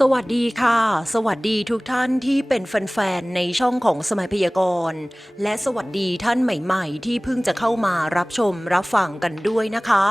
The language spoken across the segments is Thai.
สวัสดีค่ะ สวัสดีทุกท่านที่เป็นแฟนๆในช่องของสมัยพยากรณ์ และสวัสดีท่านใหม่ๆ ที่เพิ่งจะเข้ามารับชมรับฟังกันด้วยนะคะ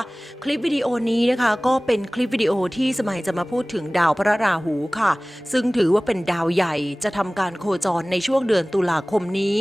คลิปวิดีโอนี้นะคะ ก็เป็นคลิปวิดีโอที่สมัยจะมาพูดถึงดาวพระราหูค่ะ ซึ่งถือว่าเป็นดาวใหญ่จะทำการโคจรในช่วงเดือนตุลาคมนี้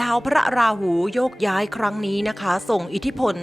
ดาวพระราหูโยกย้ายครั้งนี้นะคะ ส่งอิทธิพล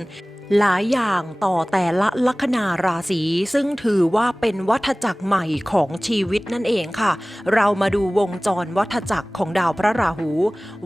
หลายอย่างต่อแต่ละลัคนาราศีซึ่งถือว่าเป็นวัฏจักรใหม่ของชีวิตนั่นเองค่ะ เรามาดูวงจรวัฏจักรของดาวพระราหู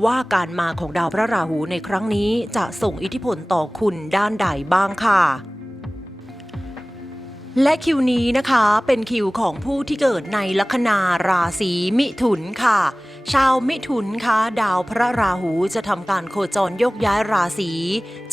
ว่าการมาของดาวพระราหูในครั้งนี้จะส่งอิทธิพลต่อคุณด้านใดบ้างค่ะและคิวนี้นะคะเป็นคิวของผู้ที่เกิดในลัคนาราศีมิถุนค่ะ ชาวมิถุนคะดาวพระราหูจะทำการโคจรยกย้ายราศี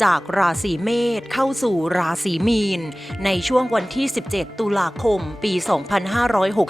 จากราศีเมษเข้าสู่ราศีมีน ในช่วงวันที่ 17 ตุลาคม ปี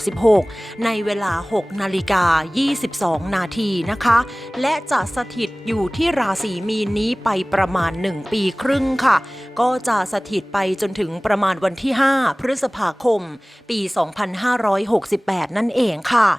2566 ในเวลา 6 นาฬิกา 22 นาทีนะคะ และจะสถิตอยู่ที่ราศีมีนนี้ไปประมาณ 1 ปีครึ่งค่ะ ก็จะสถิตไปจนถึงประมาณวันที่ 5 พฤษภาคม ปี 2568 นั่นเองค่ะ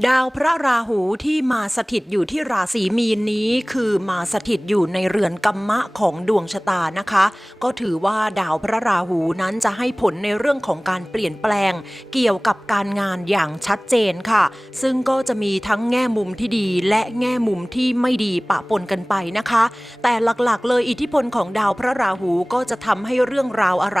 ดาวพระราหูที่มาสถิตอยู่ที่ราศีมีนนี้คือมาสถิตอยู่ในเรือนกัมมะของดวงชะตานะคะ ก็ถือว่าดาวพระราหูนั้นจะให้ผลในเรื่องของการเปลี่ยนแปลง เกี่ยวกับการงานอย่างชัดเจนค่ะ ซึ่งก็จะมีทั้งแง่มุมที่ดีและแง่มุมที่ไม่ดีปะปนกันไปนะคะ แต่หลักๆ เลยอิทธิพลของดาวพระราหูก็จะทำให้เรื่องราวอะไร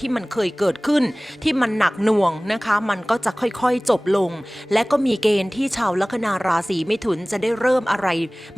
ที่มันเคยเกิดขึ้น ที่มันหนักหน่วงนะคะ มันก็จะค่อยๆจบลง และก็มีเกณฑ์ที่ชาวลัคนาราศีมิถุนจะได้เริ่มอะไร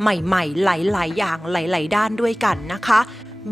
ใหม่ ๆ หลาย ๆ อย่างหลาย ๆ ด้านด้วยกันนะคะ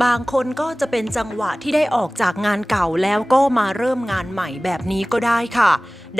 บางคนก็จะเป็นจังหวะที่ได้ออกจากงานเก่าแล้วก็มาเริ่มงานใหม่แบบนี้ก็ได้ค่ะ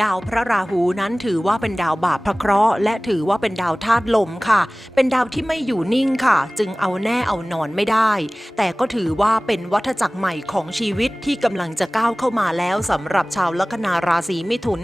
ดาวพระราหูนั้นถือว่าเป็นดาวบาปพระเคราะห์และถือว่าเป็นดาวธาตุลมค่ะ เป็นดาวที่ไม่อยู่นิ่งค่ะ จึงเอาแน่เอานอนไม่ได้ แต่ก็ถือว่าเป็นวัฏจักรใหม่ของชีวิตที่กำลังจะก้าวเข้ามาแล้วสำหรับชาวลัคนาราศีมิถุน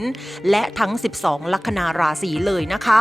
และทั้ง 12 ลัคนาราศีเลยนะคะ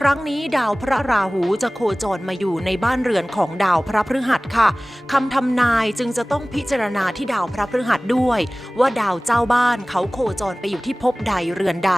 ครั้งนี้ดาวพระราหูจะโคจรมาอยู่ในบ้านเรือนของดาวพระพฤหัสค่ะคำทำนายจึงจะต้องพิจารณาที่ดาวพระพฤหัสด้วย ว่าดาวเจ้าบ้านเขาโคจรไปอยู่ที่ภพใดเรือนใด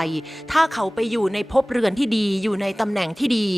ถ้าเขาไปอยู่ในภพเรือนที่ดีอยู่ในตำแหน่งที่ดี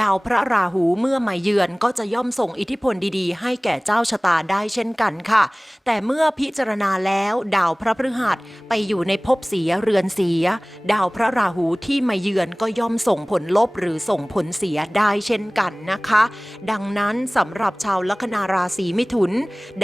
ดาวพระราหูเมื่อมาเยือนก็จะย่อมส่งอิทธิพลดีๆ ให้แก่เจ้าชะตาได้เช่นกันค่ะ แต่เมื่อพิจารณาแล้วดาวพระพฤหัสไปอยู่ในภพเสียเรือนเสีย ดาวพระราหูที่มาเยือนก็ย่อมส่งผลลบหรือส่งผลเสียได้เช่นกันนะคะ ดังนั้นสำหรับชาวลัคนาราศีมิถุน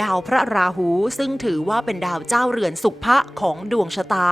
ดาวพระราหูซึ่งถือว่าเป็นดาวเจ้าเรือนสุภะของดวงชะตา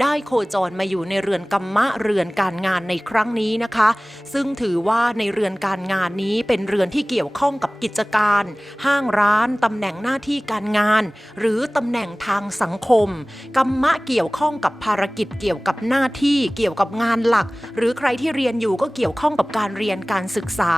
ได้โคจรมาอยู่ในเรือนกัมมะเรือนการงานในครั้งนี้นะคะ ซึ่งถือว่าในเรือนการงานนี้เป็นเรือนที่เกี่ยวข้องกับกิจการ ห้างร้านตำแหน่งหน้าที่การงาน หรือตำแหน่งทางสังคมกัมมะเกี่ยวข้องกับภารกิจเกี่ยวกับหน้าที่เกี่ยวกับงานหลัก หรือใครที่เรียนอยู่ก็เกี่ยวี่ยวข้องกับการเรียนการศึกษา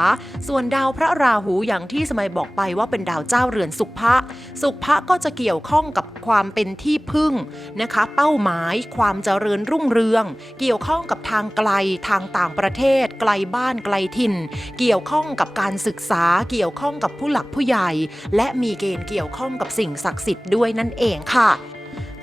ส่วนดาวพระราหูอย่างที่สมัยบอกไปว่าเป็นดาวเจ้าเรือนสุภะสุภะก็จะเกี่ยวข้องกับความเป็นที่พึ่งนะคะ เป้าหมายความเจริญรุ่งเรือง เกี่ยวข้องกับทางไกลทางต่างประเทศ ไกลบ้านไกลถิ่น เกี่ยวข้องกับการศึกษา เกี่ยวข้องกับผู้หลักผู้ใหญ่ และมีเกณฑ์เกี่ยวข้องกับสิ่งศักดิ์สิทธิ์ด้วยนั่นเองค่ะ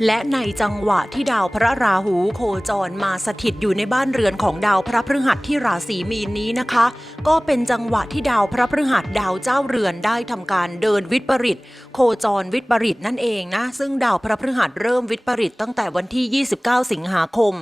และในจังหวะที่ดาวพระราหูโคจรมาสถิตอยู่ในบ้านเรือนของดาวพระพฤหัสที่ราศีมีนนี้นะคะ ก็เป็นจังหวะที่ดาวพระพฤหัสดาวเจ้าเรือนได้ทำการเดินวิปริต โคจรวิปริตนั่นเองนะ ซึ่งดาวพระพฤหัสเริ่มวิปริตตั้งแต่วันที่ 29 สิงหาคม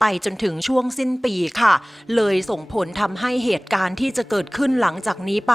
ไปจนถึงช่วงสิ้นปีค่ะ เลยส่งผลทำให้เหตุการณ์ที่จะเกิดขึ้นหลังจากนี้ไป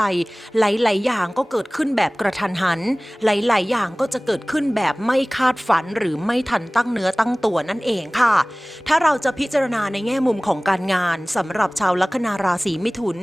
หลาย ๆ อย่างก็เกิดขึ้นแบบกระทันหัน หลาย ๆ อย่างก็จะเกิดขึ้นแบบไม่คาดฝันหรือไม่ทันตั้งเนื้อตั้งตัวนั่นเองค่ะ ถ้าเราจะพิจารณาในแง่มุมของการงานสำหรับชาวลัคนาราศีมิถุน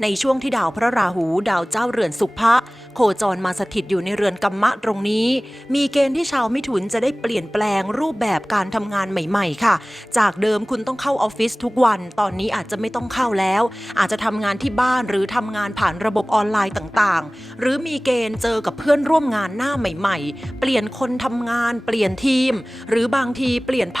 ในช่วงที่ดาวพระราหูดาวเจ้าเรือนสุภะโคจรมาสถิตอยู่ในเรือนกัมมะตรงนี้ มีเกณฑ์ที่ชาวมิถุนจะได้เปลี่ยนแปลงรูปแบบการทำงานใหม่ ๆ ค่ะ จากเดิมคุณต้องเข้าออฟฟิศทุกวัน ตอนนี้อาจจะไม่ต้องเข้าแล้ว อาจจะทำงานที่บ้านหรือทำงานผ่านระบบออนไลน์ต่างๆ หรือมีเกณฑ์เจอกับเพื่อนร่วมงานหน้าใหม่ ๆ เปลี่ยนคนทำงาน เปลี่ยนทีมม หรือบางทีเปลี่ยนพ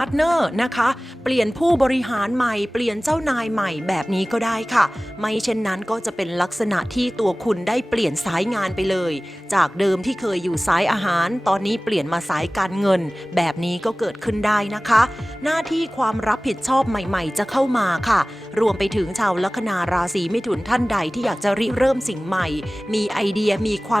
าร์ทเนอร์นะคะ เปลี่ยนผู้บริหารใหม่ เปลี่ยนเจ้านายใหม่แบบนี้ก็ได้ค่ะ ไม่เช่นนั้นก็จะเป็นลักษณะที่ตัวคุณได้เปลี่ยนสายงานไปเลย จากเดิมที่เคยอยู่สายอาหาร ตอนนี้เปลี่ยนมาสายการเงิน แบบนี้ก็เกิดขึ้นได้นะคะ หน้าที่ความรับผิดชอบใหม่ ๆ จะเข้ามาค่ะ รวมไปถึงชาวลัคนาราศีมิถุนท่านใดที่อยากจะริเริ่มสิ่งใหม่ มีไอเดียมีควา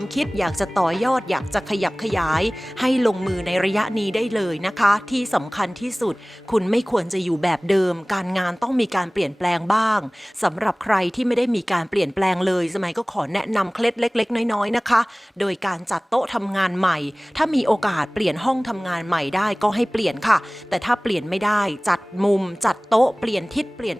มคิดอยากจะต่อยอดอยากจะขยับขยาย ให้ลงมือในระยะนี้ได้เลยนะคะ ที่สำคัญที่สุด คุณไม่ควรจะอยู่แบบเดิม การงานต้องมีการเปลี่ยนแปลงบ้างสำหรับใครที่ไม่ได้มีการเปลี่ยนแปลงเลย สมัยก็ขอแนะนำเคล็ดเล็ก ๆ น้อยๆนะคะ โดยการจัดโต๊ะทำงานใหม่ ถ้ามีโอกาสเปลี่ยนห้องทำงานใหม่ได้ก็ให้เปลี่ยนค่ะ แต่ถ้าเปลี่ยนไม่ได้ จัดมุม จัดโต๊ะเปลี่ยนทิศเปลี่ยน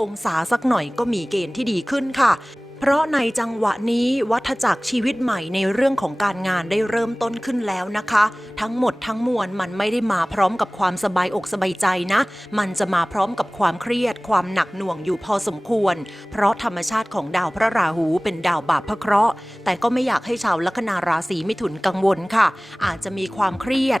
องศาสักหน่อยก็มีเกณฑ์ที่ดีขึ้นค่ะ เพราะในจังหวะนี้วัฏจักรชีวิตใหม่ในเรื่องของการงานได้เริ่มต้นขึ้นแล้วนะคะ ทั้งหมดทั้งมวลมันไม่ได้มาพร้อมกับความสบายอกสบายใจนะ มันจะมาพร้อมกับความเครียด ความหนักหน่วงอยู่พอสมควร เพราะธรรมชาติของดาวพระราหูเป็นดาวบาปพระเคราะห์แต่ก็ไม่อยากให้ชาวลัคนาราศีมิถุนกังวลค่ะ อาจจะมีความเครียด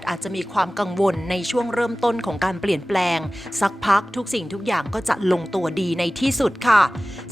อาจจะมีความกังวลในช่วงเริ่มต้นของการเปลี่ยนแปลง สักพักทุกสิ่งทุกอย่างก็จะลงตัวดีในที่สุดค่ะ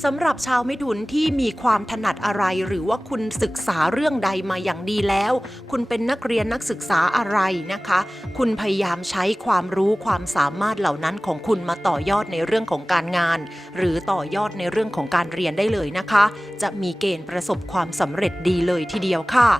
สำหรับชาวมิถุนที่มีความถนัดอะไร หรือว่าคุณศึกษาเรื่องใดมาอย่างดีแล้ว คุณเป็นนักเรียนนักศึกษาอะไรนะคะ คุณพยายามใช้ความรู้ความสามารถเหล่านั้นของคุณมาต่อยอดในเรื่องของการงาน หรือต่อยอดในเรื่องของการเรียนได้เลยนะคะ จะมีเกณฑ์ประสบความสำเร็จดีเลยทีเดียวค่ะ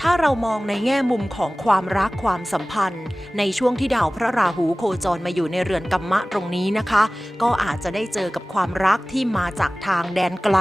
ถ้าเรามองในแง่มุมของความรักความสัมพันธ์ ในช่วงที่ดาวพระราหูโคจรมาอยู่ในเรือนกัมมะตรงนี้นะคะ ก็อาจจะได้เจอกับความรักที่มาจากทางแดนไกล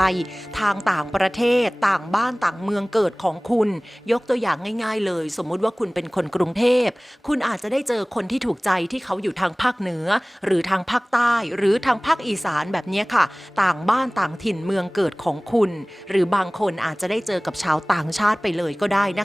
ทางต่างประเทศ ต่างบ้านต่างเมืองเกิดของคุณ ยกตัวอย่างง่าย ๆ เลย สมมุติว่าคุณเป็นคนกรุงเทพ คุณอาจจะได้เจอคนที่ถูกใจที่เขาอยู่ทางภาคเหนือ หรือทางภาคใต้ หรือทางภาคอีสานแบบนี้ค่ะ ต่างบ้านต่างถิ่นเมืองเกิดของคุณ หรือบางคนอาจจะได้เจอกับชาวต่างชาติไปเลยก็ได้นะคะ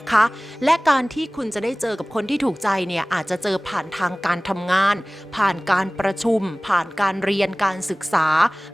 และการที่คุณจะได้เจอกับคนที่ถูกใจเนี่ยอาจจะเจอผ่านทางการทำงาน ผ่านการประชุม ผ่านการเรียนการศึกษา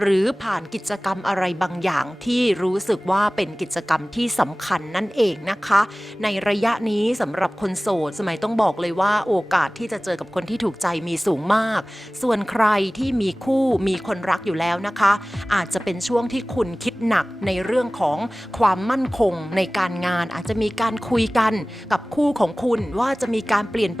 หรือผ่านกิจกรรมอะไรบางอย่างที่รู้สึกว่าเป็นกิจกรรมที่สำคัญนั่นเองนะคะ ในระยะนี้สำหรับคนโสดสมัยต้องบอกเลยว่าโอกาสที่จะเจอกับคนที่ถูกใจมีสูงมาก ส่วนใครที่มีคู่มีคนรักอยู่แล้วนะคะ อาจจะเป็นช่วงที่คุณคิดหนักในเรื่องของความมั่นคงในการงานอาจจะมีการคุยกันกับคู่ของคุณว่าจะมีการเปลี่ยนแ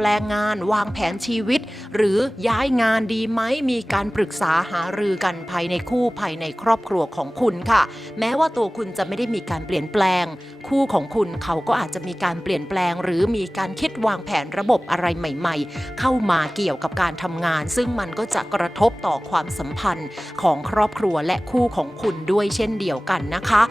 ปลงงาน วางแผนชีวิต หรือย้ายงานดีไหมมีการปรึกษาหารือกันภายในคู่ภายในครอบครัวของคุณค่ะ แม้ว่าตัวคุณจะไม่ได้มีการเปลี่ยนแปลง คู่ของคุณเขาก็อาจจะมีการเปลี่ยนแปลง หรือมีการคิดวางแผนระบบอะไรใหม่ ๆ เข้ามาเกี่ยวกับการทำงาน ซึ่งมันก็จะกระทบต่อความสัมพันธ์ของครอบครัวและคู่ของคุณด้วยเช่นเดียวกันนะคะ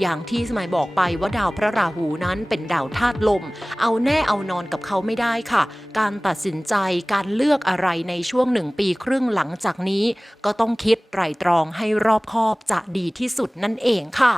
อย่างที่สมัยบอกไปว่าดาวพระราหูนั้นเป็นดาวธาตุลม เอาแน่เอานอนกับเขาไม่ได้ค่ะ การตัดสินใจการเลือกอะไรในช่วงหนึ่งปีครึ่งหลังจากนี้ ก็ต้องคิดไตรตรองให้รอบคอบจะดีที่สุดนั่นเองค่ะ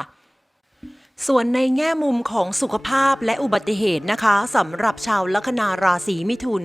ส่วนในแง่มุมของสุขภาพและอุบัติเหตุนะคะสำหรับชาวลัคนาราศีมิถุน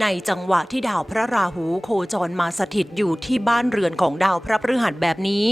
ในจังหวะที่ดาวพระราหูโคจรมาสถิตอยู่ที่บ้านเรือนของดาวพระพฤหัสแบบนี้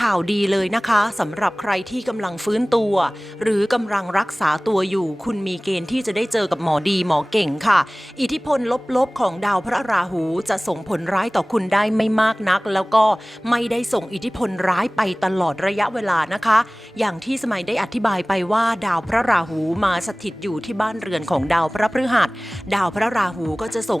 ข่าวดีเลยนะคะสำหรับใครที่กำลังฟื้นตัว หรือกำลังรักษาตัวอยู่ คุณมีเกณฑ์ที่จะได้เจอกับหมอดีหมอเก่งค่ะ อิทธิพลลบๆของดาวพระราหูจะส่งผลร้ายต่อคุณได้ไม่มากนัก แล้วก็ไม่ได้ส่งอิทธิพลร้ายไปตลอดระยะเวลานะคะ อย่างที่สมัยได้อธิธิบายไปว่าดาวพระราหูมาสถิตอยู่ที่บ้านเรือนของดาวพระพฤหัส ดาวพระราหูก็จะส่ง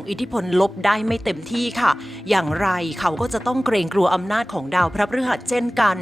อิทธิพลลบได้ไม่เต็มที่ค่ะ อย่างไรเขาก็จะต้องเกรงกลัวอำนาจของดาวพระพฤหัสเช่นกัน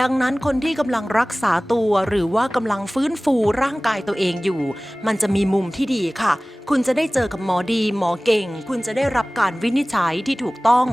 ดังนั้นคนที่กำลังรักษาตัวหรือว่ากำลังฟื้นฟูร่างกายตัวเองอยู่ มันจะมีมุมที่ดีค่ะ คุณจะได้เจอกับหมอดีหมอเก่ง คุณจะได้รับการวินิจฉัยที่ถูกต้อง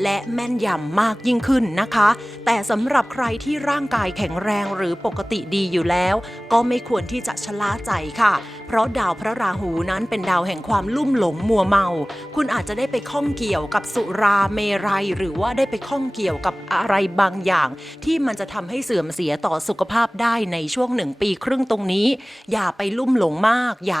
และแม่นยำมากยิ่งขึ้นนะคะ แต่สำหรับใครที่ร่างกายแข็งแรงหรือปกติดีอยู่แล้ว ก็ไม่ควรที่จะชะล่าใจค่ะเพราะดาวพระราหูนั้นเป็นดาวแห่งความลุ่มหลงมัวเมา คุณอาจจะได้ไปข้องเกี่ยวกับสุราเมรัย หรือว่าได้ไปข้องเกี่ยวกับอะไรบางอย่าง ที่มันจะทำให้เสื่อมเสียต่อสุขภาพได้ในช่วงหนึ่งปีครึ่งตรงนี้ อย่าไปลุ่มหลงมาก อย่า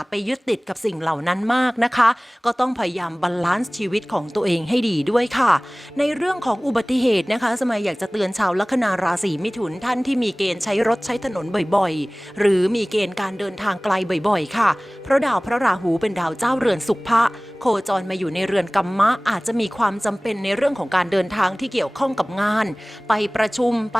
ไปยึดติดกับสิ่งเหล่านั้นมากนะคะ ก็ต้องพยายามบาลานซ์ชีวิตของตัวเองให้ดีด้วยค่ะ ในเรื่องของอุบัติเหตุนะคะ สมัยอยากจะเตือนชาวลัคนาราศีมิถุนท่านที่มีเกณฑ์ใช้รถใช้ถนนบ่อยๆ หรือมีเกณฑ์การเดินทางไกลบ่อยๆค่ะ เพราะดาวพระราหูเป็นดาวเจ้าเรือนสุภะโคจรมาอยู่ในเรือนกัมมะอาจจะมีความจำเป็นในเรื่องของการเดินทางที่เกี่ยวข้องกับงาน ไปประชุมไป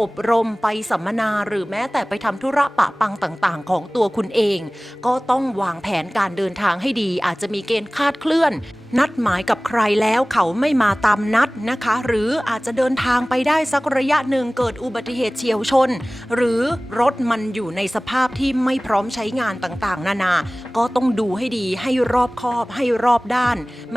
อบรม ไปสัมมนา หรือแม้แต่ไปทำธุระปะปังต่างๆ ของตัวคุณเอง ก็ต้องวางแผนการเดินทางให้ดี อาจจะมีเกณฑ์คาดเคลื่อน นัดหมายกับใครแล้วเขาไม่มาตามนัดนะคะ หรืออาจจะเดินทางไปได้สักระยะหนึ่งเกิดอุบัติเหตุเฉียวชน หรือรถมันอยู่ในสภาพที่ไม่พร้อมใช้งานต่างๆ นานา ก็ต้องดูให้ดีให้รอบคอบให้รอบด้าน ไ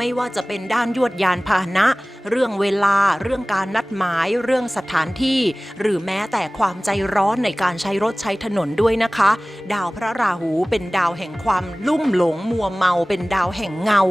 ม่ว่าจะเป็นด้านยวดยานพาหนะ เรื่องเวลา เรื่องการนัดหมาย เรื่องสถานที่ หรือแม้แต่ความใจร้อนในการใช้รถใช้ถนนด้วยนะคะ ดาวพระราหูเป็นดาวแห่งความลุ่มหลงมัวเมาเป็นดาวแห่งเงา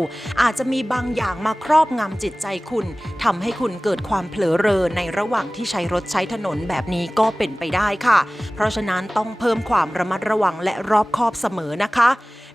อาจจะมีีบางอย่างมาครอบงำจิตใจคุณทำให้คุณเกิดความเผลอเรอในระหว่างที่ใช้รถใช้ถนนแบบนี้ก็เป็นไปได้ค่ะ เพราะฉะนั้นต้องเพิ่มความระมัดระวังและรอบคอบเสมอนะคะ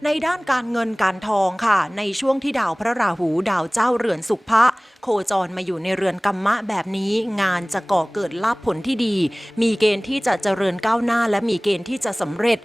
ในด้านการเงินการทองค่ะ ในช่วงที่ดาวพระราหูดาวเจ้าเรือนสุภะโคจรมาอยู่ในเรือนกัมมะแบบนี้งานจะก่อเกิดลาภผลที่ดี มีเกณฑ์ที่จะเจริญก้าวหน้า และมีเกณฑ์ที่จะสำเร็จ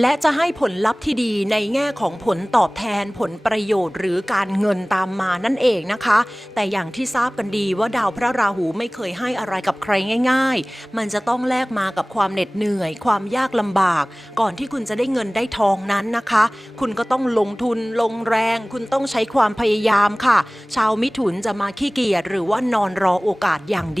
และจะให้ผลลัพธ์ที่ดีในแง่ของผลตอบแทนผลประโยชน์ หรือการเงินตามมานั่นเองนะคะ แต่อย่างที่ทราบกันดีว่าดาวพระราหูไม่เคยให้อะไรกับใครง่าย ๆ มันจะต้องแลกมากับความเหน็ดเหนื่อย ความยากลำบาก ก่อนที่คุณจะได้เงินได้ทองนั้นนะคะ คุณก็ต้องลงทุนลงแรง คุณต้องใช้ความพยายามค่ะ ชาวมิถุนจะมาขี้เกียจหรือว่านอนรอโอกาสอย่างเ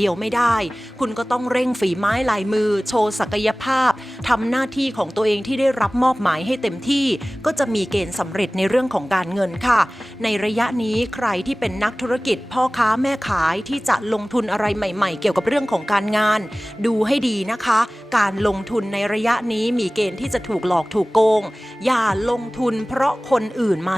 ดียวไม่ได้ คุณก็ต้องเร่งฝีไม้ลายมือ โชว์ศักยภาพทำหน้าที่ของตัวเองที่ได้รับมอบหมายให้เต็มที่ ก็จะมีเกณฑ์สำเร็จในเรื่องของการเงินค่ะ ในระยะนี้ใครที่เป็นนักธุรกิจ พ่อค้าแม่ขายที่จะลงทุนอะไรใหม่ ๆ เกี่ยวกับเรื่องของการงาน ดูให้ดีนะคะ การลงทุนในระยะนี้มีเกณฑ์ที่จะถูกหลอกถูกโกง อย่าลงทุนเพราะคนอื่นมา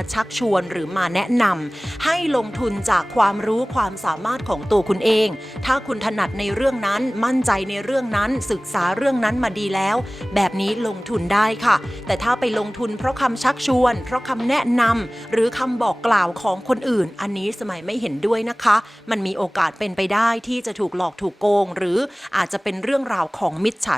ชักชวนหรือมาแนะนำให้ลงทุนจากความรู้ความสามารถของตัวคุณเอง ถ้าคุณถนัดในเรื่องนั้นมั่นใจในเรื่องนั้นศึกษาเรื่องนั้นมาดีแล้ว แบบนี้ลงทุนได้ค่ะแต่ถ้าไปลงทุนเพราะคำชักชวน เพราะคำแนะนำหรือคำบอกกล่าวของคนอื่น อันนี้สมัยไม่เห็นด้วยนะคะ มันมีโอกาสเป็นไปได้ที่จะถูกหลอกถูกโกง หรืออาจจะเป็นเรื่องราวของมิจฉา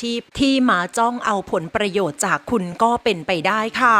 ชีพ ที่มาจ้องเอาผลประโยชน์จากคุณก็เป็นไปได้ค่ะ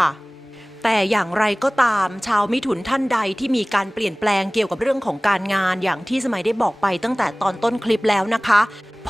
แต่อย่างไรก็ตามชาวมิถุนท่านใดที่มีการเปลี่ยนแปลงเกี่ยวกับเรื่องของการงานอย่างที่สมัยได้บอกไปตั้งแต่ตอนต้นคลิปแล้วนะคะ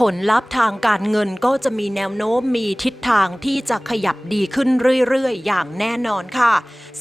ผลลัพธ์ทางการเงินก็จะมีแนวโน้มมีทิศทางที่จะขยับดีขึ้นเรื่อยๆ อย่างแน่นอนค่ะ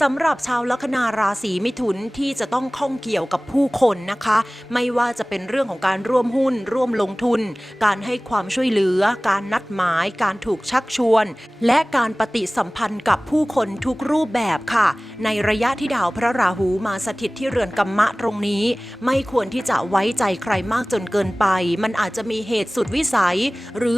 สำหรับชาวลัคนาราศีมิถุนที่จะต้องข้องเกี่ยวกับผู้คนนะคะ ไม่ว่าจะเป็นเรื่องของการร่วมหุ้น ร่วมลงทุน การให้ความช่วยเหลือ การนัดหมาย การถูกชักชวน และการปฏิสัมพันธ์กับผู้คนทุกรูปแบบค่ะ ในระยะที่ดาวพระราหูมาสถิตที่เรือนกัมมะตรงนี้ ไม่ควรที่จะไว้ใจใครมากจนเกินไป มันอาจจะมีเหตุสุดวิสัย หรือ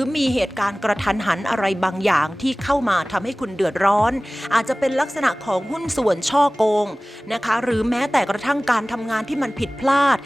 มีเหตุการณ์กระทันหันอะไรบางอย่างที่เข้ามาทำให้คุณเดือดร้อน อาจจะเป็นลักษณะของหุ้นส่วนช่อโกงนะคะ หรือแม้แต่กระทั่งการทำงานที่มันผิดพลาด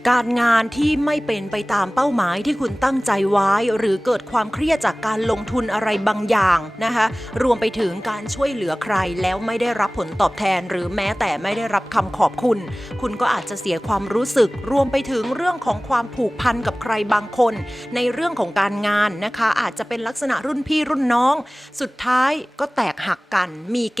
การงานที่ไม่เป็นไปตามเป้าหมายที่คุณตั้งใจไว้ หรือเกิดความเครียดจากการลงทุนอะไรบางอย่างนะคะรวมไปถึงการช่วยเหลือใครแล้วไม่ได้รับผลตอบแทน หรือแม้แต่ไม่ได้รับคำขอบคุณ คุณก็อาจจะเสียความรู้สึก รวมไปถึงเรื่องของความผูกพันกับใครบางคน ในเรื่องของการงานนะคะ อาจจะเป็นลักษณะรุ่นพี่รุ่นน้อง สุดท้ายก็แตกหักกัน มีเก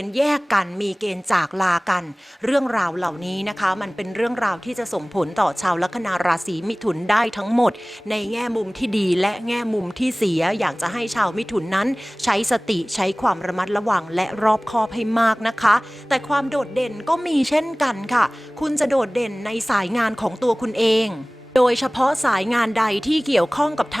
ณฑ์แยกกัน มีเกณฑ์จากลากัน เรื่องราวเหล่านี้นะคะ มันเป็นเรื่องราวที่จะส่งผลต่อชาวลัคนาราศีมิถุนได้ทั้งหมด ในแง่มุมที่ดีและแง่มุมที่เสีย อยากจะให้ชาวมิถุนนั้น ใช้สติใช้ความระมัดระวังและรอบคอบให้มากนะคะ แต่ความโดดเด่นก็มีเช่นกันค่ะ คุณจะโดดเด่นในสายงานของตัวคุณเอง โดยเฉพาะสายงานใดที่เกี่ยวข้องกับท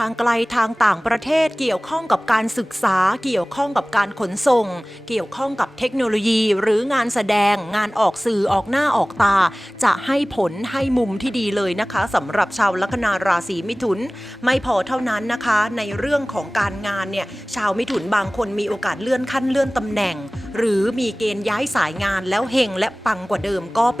างไกลทางต่างประเทศ เกี่ยวข้องกับการศึกษา เกี่ยวข้องกับการขนส่ง เกี่ยวข้องกับเทคโนโลยี หรืองานแสดง งานออกสื่อออกหน้าออกตา จะให้ผลให้มุมที่ดีเลยนะคะสำหรับชาวลัคนาราศีมิถุน ไม่พอเท่านั้นนะคะ ในเรื่องของการงานเนี่ยชาวมิถุนบางคนมีโอกาสเลื่อนขั้นเลื่อนตำแหน่งหรือมีเกณฑ์ย้ายสายงานแล้วเฮงและปังกว่าเดิมก็เ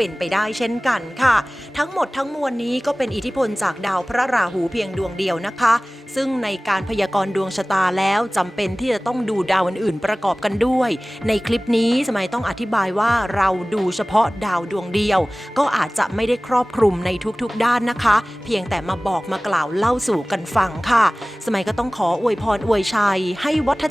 ป็นไปได้เช่นกันค่ะ ทั้งหมดทั้งมวลนี้ก็เป็นอิทธิพลจากดาวพระราหูเพียงดวงเดียวนะคะ ซึ่งในการพยากรณ์ดวงชะตาแล้วจำเป็นที่จะต้องดูดาวอื่นๆ ประกอบกันด้วย ในคลิปนี้สมัยต้องอธิบายว่าเราดูเฉพาะดาวดวงเดียว ก็อาจจะไม่ได้ครอบคลุมในทุกๆ ด้านนะคะ เพียงแต่มาบอกมากล่าวเล่าสู่กันฟังค่ะ สมัยก็ต้องขออวยพรอวยชัย ให้วัฏ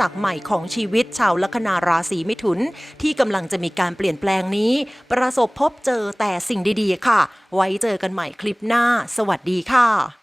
จักรใหม่ของชีวิตชาวลัคนาราศีมิถุน ที่กำลังจะมีการเปลี่ยนแปลงนี้ ประสบพบเจอแต่สิ่งดีๆ ค่ะ ไว้เจอกันใหม่คลิปหน้า สวัสดีค่ะ